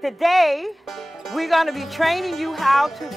Today, we're going to be training you how to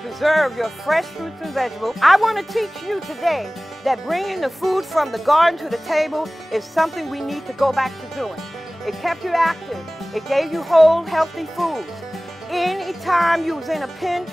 preserve your fresh fruits and vegetables. I want to teach you today that bringing the food from the garden to the table is something we need to go back to doing. It kept you active. It gave you whole, healthy foods. Anytime you was in a pinch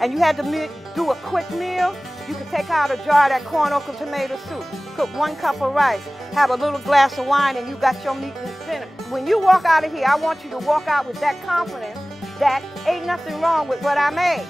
and you had to do a quick meal, you can take out a jar of that corn okra tomato soup, cook one cup of rice, have a little glass of wine, and you got your meatless dinner. When you walk out of here, I want you to walk out with that confidence that ain't nothing wrong with what I made.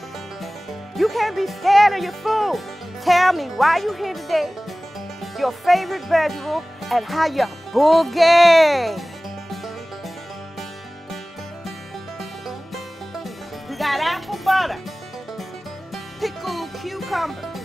You can't be scared of your food. Tell me why you here today, your favorite vegetable, and how you boogie. We got apple butter, pickled cucumber.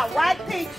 Got white peaches,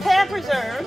pear preserves,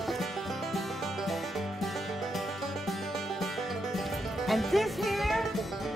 and this here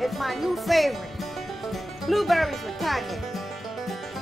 is my new favorite, blueberries with cognac.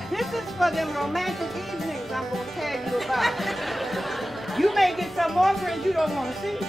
This is for them romantic evenings I'm going to tell you about. you may get some more friends you don't want to see.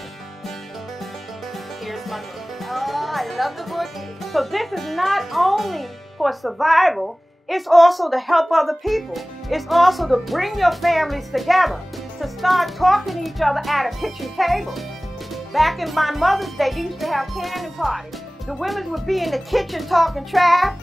Here's my book. Oh, I love the boogie. So this is not only for survival, it's also to help other people. It's also to bring your families together, to start talking to each other at a kitchen table. Back in my mother's day, they used to have canning parties. The women would be in the kitchen talking trash,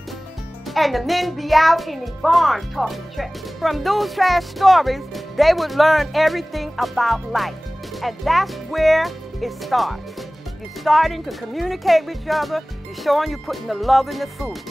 and the men be out in the barn talking trash. From those trash stories, they would learn everything about life. And that's where it starts. You're starting to communicate with each other. You're showing you're putting the love in the food.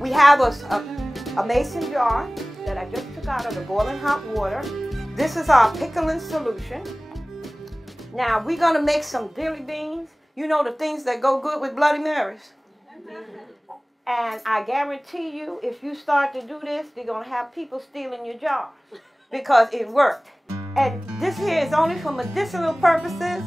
We have a, a, a, mason jar that I just took out of the boiling hot water. This is our pickling solution. Now we're gonna make some dilly beans. You know the things that go good with Bloody Marys. And I guarantee you, if you start to do this, they're gonna have people stealing your jars because it worked. And this here is only for medicinal purposes,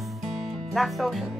not social.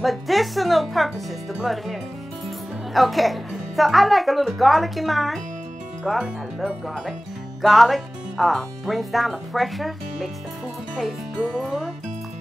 Medicinal purposes, the Bloody Marys. Okay. So I like a little garlic in mine. Garlic, I love garlic. Garlic uh, brings down the pressure, makes the food taste good.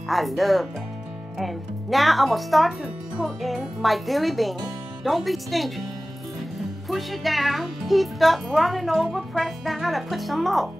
I love that. And now I'm gonna start to put in my dilly beans. Don't be stingy. Push it down, heaped up, running over, press down, and put some more.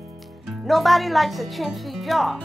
Nobody likes a chintzy jar.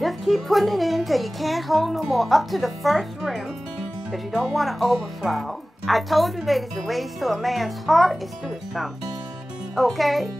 Just keep putting it in till you can't hold no more, up to the first rim, because you don't want to overflow. I told you, ladies, the ways to a man's heart is through his stomach. Okay?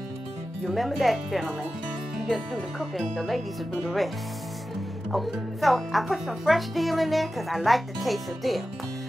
You remember that, gentlemen. You just do the cooking, the ladies will do the rest. Oh, so I put some fresh dill in there because I like the taste of dill.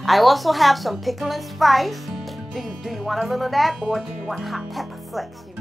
I also have some pickling spice. Do you, do you want a little of that or do you want hot pepper flakes? You,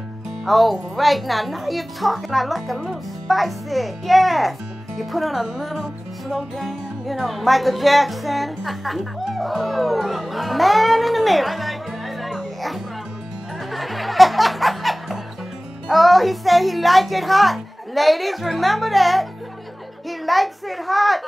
oh, right now, now you're talking. I like a little spicy. Yes. You put on a little slow jam, you know, Michael Jackson. Man in the mirror. oh, he said he liked it hot. Ladies, remember that. He likes it hot.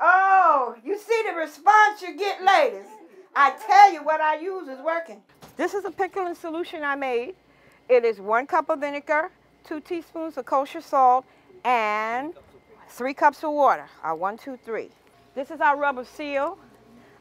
Oh, you see the response you get, ladies. I tell you what I use is working. This is a pickling solution I made. It is one cup of vinegar, two teaspoons of kosher salt, and three cups of water. Our one, two, three. This is our rubber seal.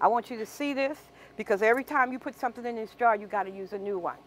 I want you to see this because every time you put something in this jar, you got to use a new one.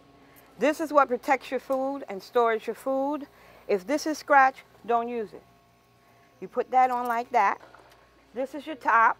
This is what protects your food and stores your food. If this is scratched, don't use it. You put that on like that. This is your top.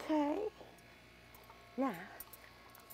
Okay. Now,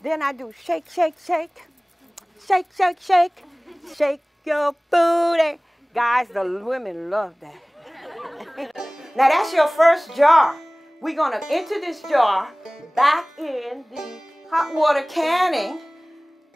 then I do shake, shake, shake. Shake, shake, shake. Shake your booty. Guys, the women love that. now that's your first jar. We're gonna enter this jar back in the hot water canning.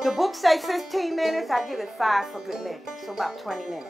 The book says 15 minutes, I give it five for good measure, so about 20 minutes.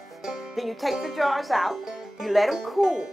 Then you take the jars out, you let them cool.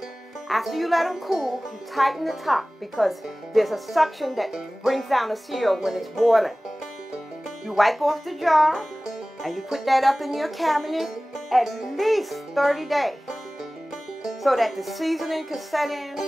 After you let them cool, you tighten the top because there's a suction that brings down the cereal when it's boiling. You wipe off the jar, and you put that up in your cabinet at least 30 days so that the seasoning can set in.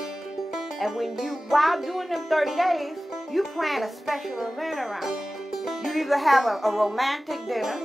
And when you, while doing them 30 days, you plan a special event around it. You either have a, a romantic dinner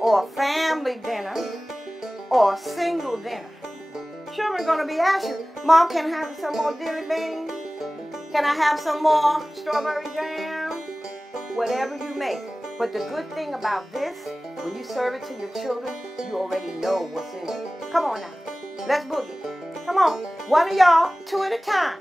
or a family dinner or a single dinner. Children are going to be asking, Mom, can I have some more dilly beans? Can I have some more strawberry jam? Whatever you make. But the good thing about this, when you serve it to your children, you already know what's in it. Come on now. Let's boogie. Come on. One of y'all, two at a time.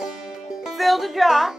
Fill the jar.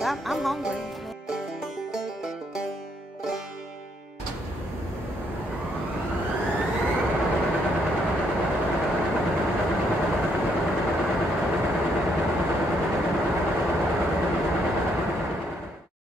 I'm, I'm hungry.